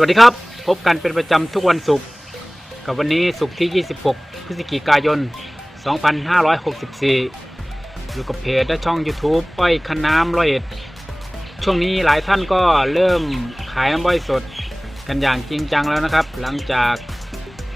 วัสดีครับ พบกันเป็นประจำทุกวันศุกร์กับวันนี้ศุกร์ที่ 26 พฤศจิกายน 2564 อยู่กับเพจและช่อง YouTube อ้อยคันน้ำร้อยเอ็ด ช่วงนี้หลายท่านก็เริ่มขายน้ำอ้อยสดกันอย่างจริงจังแล้วนะครับ หลังจาก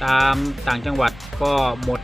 ตามต่างจังหวัดก็หมด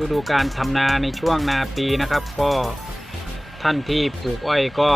ฤดูการทำนาในช่วงนาปีนะครับ ก็ท่านที่ปลูกอ้อยก็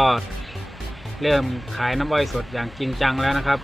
เริ่มขายน้ำอ้อยสดอย่างจริงจังแล้วนะครับ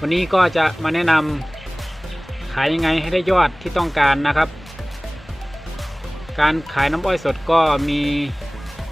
วันนี้ก็จะมาแนะนำขายยังไงให้ได้ยอดที่ต้องการนะครับ การขายน้ำอ้อยสดก็มี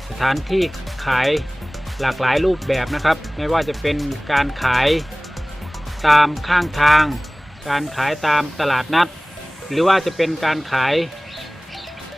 สถานที่ขายหลากหลายรูปแบบนะครับ ไม่ว่าจะเป็นการขายตามข้างทาง การขายตามตลาดนัด หรือว่าจะเป็นการขาย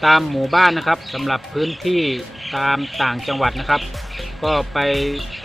ตามหมู่บ้านนะครับสำหรับพื้นที่ตามต่างจังหวัดนะครับ ก็ไป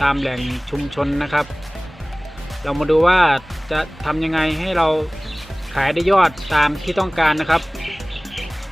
ตามแหล่งชุมชนนะครับ เรามาดูว่าจะทำยังไงให้เราขายได้ยอดตามที่ต้องการนะครับ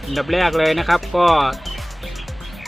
อันดับแรกเลยนะครับก็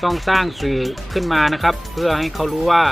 ต้องสร้างสื่อขึ้นมานะครับ เพื่อให้เขารู้ว่า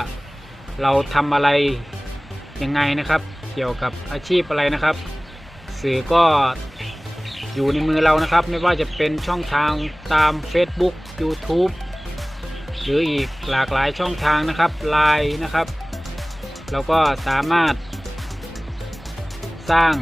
เราทำอะไรยังไงนะครับ เกี่ยวกับอาชีพอะไรนะครับ สื่อก็อยู่ในมือเรานะครับ ไม่ว่าจะเป็นช่องทางตาม Facebook YouTube หรืออีกหลากหลายช่องทางนะครับ Line นะครับ เราก็สามารถ สร้าง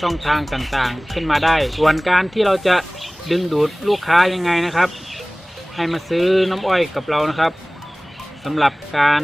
ช่องทางต่างๆ ขึ้นมาได้ ส่วนการที่เราจะดึงดูดลูกค้ายังไงนะครับ ให้มาซื้อน้ำอ้อยกับเรานะครับสำหรับการ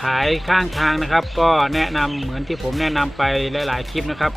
ขายข้างทางนะครับ ก็แนะนำเหมือนที่ผมแนะนำไปหลาย ๆ คลิปนะครับ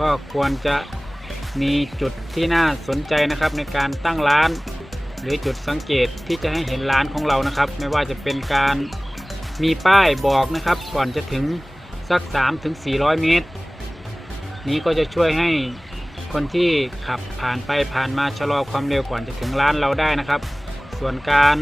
ก็ควรจะมีจุดที่น่าสนใจนะครับในการตั้งร้าน หรือจุดสังเกตที่จะให้เห็นร้านของเรานะครับ ไม่ว่าจะเป็นการมีป้ายบอกนะครับ ก่อนจะถึง สัก 3 ถึง 400 เมตร นี้ก็จะช่วยให้คนที่ขับผ่านไปผ่านมาชะลอความเร็วก่อนจะถึงร้านเราได้นะครับ ส่วนการ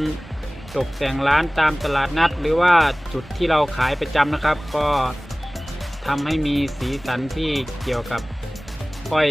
ตกแต่งร้านตามตลาดนัด หรือว่าจุดที่เราขายประจำนะครับ ก็ทำให้มีสีสันที่เกี่ยวกับอ้อย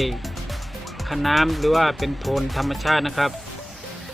คันน้ำหรือว่าเป็นโทนธรรมชาตินะครับ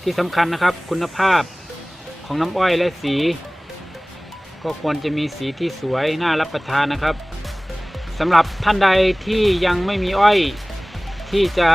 ที่สำคัญนะครับคุณภาพของน้ำอ้อยและสี ก็ควรจะมีสีที่สวยน่ารับประทานนะครับสำหรับท่านใดที่ยังไม่มีอ้อยที่จะ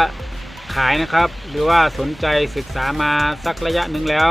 ขายนะครับ หรือว่าสนใจศึกษามาสักระยะหนึ่งแล้ว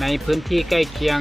ในพื้นที่ใกล้เคียง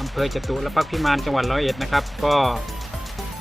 อำเภอจตุรพักษ์พิมานจังหวัดร้อยเอ็ดนะครับ ก็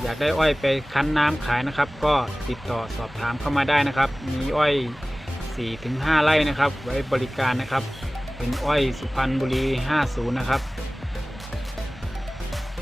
อยากได้อ้อยไปคั้นน้ำขายนะครับ ก็ติดต่อสอบถามเข้ามาได้นะครับ มีอ้อย 4-5 ไร่นะครับ ไว้บริการนะครับ เป็นอ้อยสุพรรณบุรี 50 นะครับ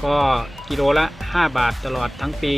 ก็กิโลละ 5 บาทตลอดทั้งปี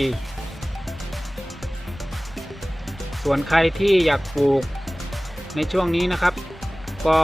ส่วนใครที่อยากปลูกในช่วงนี้นะครับ ก็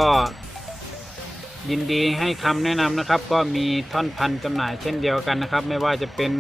ยินดีให้คำแนะนำนะครับ ก็มีท่อนพันธุ์จำหน่ายเช่นเดียวกันนะครับ ไม่ว่าจะเป็น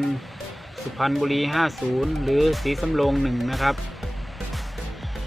สุพรรณบุรี 50 หรือสีสำโรงหนึ่งนะครับ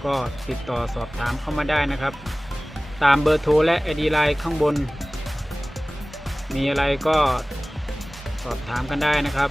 ก็ติดต่อสอบถามเข้ามาได้นะครับ ตามเบอร์โทรและ ID ไลน์ข้างบน มีอะไรก็ สอบถามกันได้นะครับ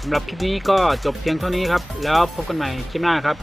สำหรับคลิปนี้ก็จบเพียงเท่านี้ครับ แล้วพบกันใหม่คลิปหน้าครับ